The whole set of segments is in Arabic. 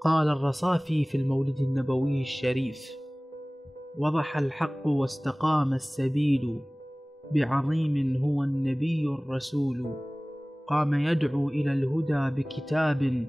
قال الرصافي في المولد النبوي الشريف. وضح الحق واستقام السبيل بعظيم هو النبي الرسول. قام يدعو إلى الهدى بكتاب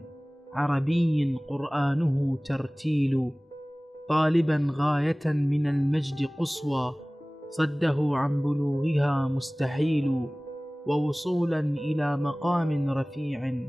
عربي قرآنه ترتيل. طالبا غاية من المجد قصوى صده عن بلوغها مستحيل. ووصولا إلى مقام رفيع.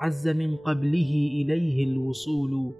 عز من قبله إليه الوصول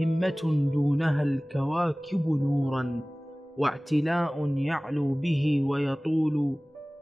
همة دونها الكواكب نورا واعتلاء يعلو به ويطول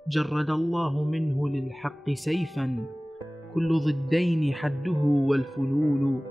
جرد الله منه للحق سيفا كل ضدين حده والفلول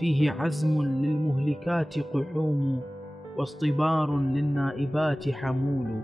فيه عزم للمهلكات قحوم واصطبار للنائبات حمول